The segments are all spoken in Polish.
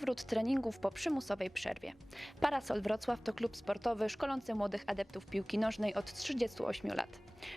Powrót treningów po przymusowej przerwie. Parasol Wrocław to klub sportowy szkolący młodych adeptów piłki nożnej od 38 lat.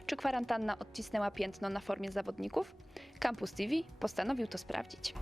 Czy kwarantanna odcisnęła piętno na formie zawodników? Campus TV postanowił to sprawdzić.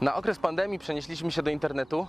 Na okres pandemii przenieśliśmy się do internetu.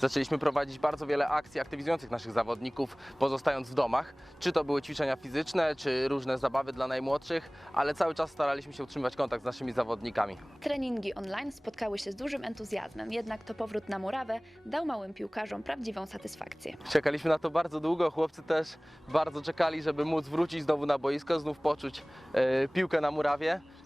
Zaczęliśmy prowadzić bardzo wiele akcji aktywizujących naszych zawodników, pozostając w domach. Czy to były ćwiczenia fizyczne, czy różne zabawy dla najmłodszych, ale cały czas staraliśmy się utrzymywać kontakt z naszymi zawodnikami. Treningi online spotkały się z dużym entuzjazmem, jednak to powrót na murawę dał małym piłkarzom prawdziwą satysfakcję. Czekaliśmy na to bardzo długo, chłopcy też bardzo czekali, żeby móc wrócić znowu na boisko, znów poczuć e, piłkę na murawie,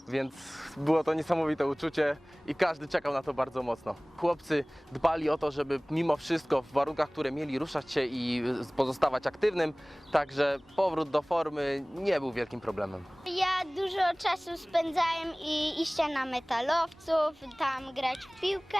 więc było to niesamowite uczucie i każdy czekał na to bardzo mocno. Chłopcy dbali o to, żeby mimo wszystko w warunkach, które mieli ruszać się i pozostawać aktywnym, także powrót do formy nie był wielkim problemem. Ja dużo czasu spędzałem i iście na metalowców, tam grać w piłkę.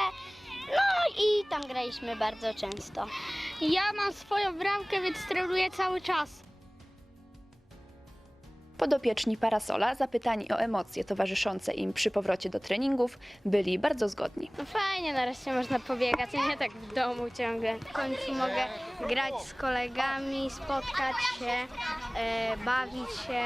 No i tam graliśmy bardzo często. Ja mam swoją bramkę, więc trenuję cały czas. Podopieczni Parasola, zapytani o emocje towarzyszące im przy powrocie do treningów, byli bardzo zgodni. No fajnie, nareszcie można pobiegać, nie tak w domu ciągle. W końcu mogę grać z kolegami, spotkać się, e, bawić się,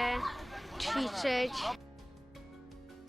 ćwiczyć.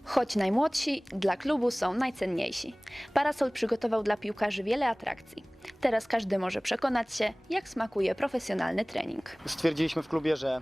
Choć najmłodsi, dla klubu są najcenniejsi. Parasol przygotował dla piłkarzy wiele atrakcji. Teraz każdy może przekonać się, jak smakuje profesjonalny trening. stwierdziliśmy w klubie, że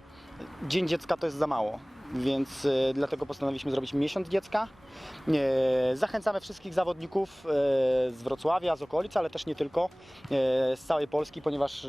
Dzień Dziecka to jest za mało, więc e, dlatego postanowiliśmy zrobić miesiąc dziecka. E, Zachęcamy wszystkich zawodników e, z Wrocławia, z okolic, ale też nie tylko, z całej Polski, ponieważ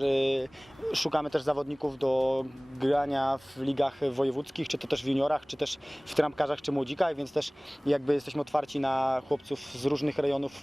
szukamy też zawodników do grania w ligach wojewódzkich, czy to też w juniorach, czy też w trampkarzach, czy młodzikach, więc też jakby jesteśmy otwarci na chłopców z różnych rejonów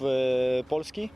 Polski.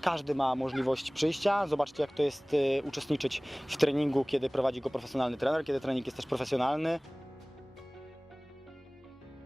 Każdy ma możliwość przyjścia, zobaczcie jak to jest uczestniczyć w treningu, kiedy prowadzi go profesjonalny trener, kiedy trening jest też profesjonalny.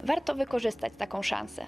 Warto wykorzystać taką szansę.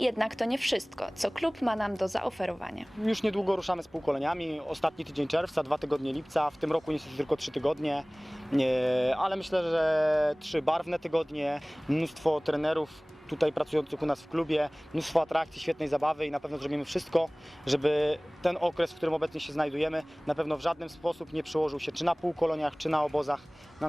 Jednak to nie wszystko, co klub ma nam do zaoferowania. Już niedługo ruszamy z półkoleniami. Ostatni tydzień czerwca, dwa tygodnie lipca. W tym roku niestety tylko trzy tygodnie, Nie, ale myślę, że trzy barwne tygodnie. Mnóstwo trenerów tutaj pracujących u nas w klubie, mnóstwo atrakcji, świetnej zabawy i na pewno zrobimy wszystko, żeby ten okres, w którym obecnie się znajdujemy, na pewno w żaden sposób nie przełożył się czy na półkoloniach, czy na obozach na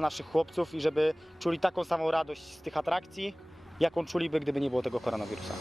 naszych chłopców i żeby czuli taką samą radość z tych atrakcji, jaką czuliby, gdyby nie było tego koronawirusa.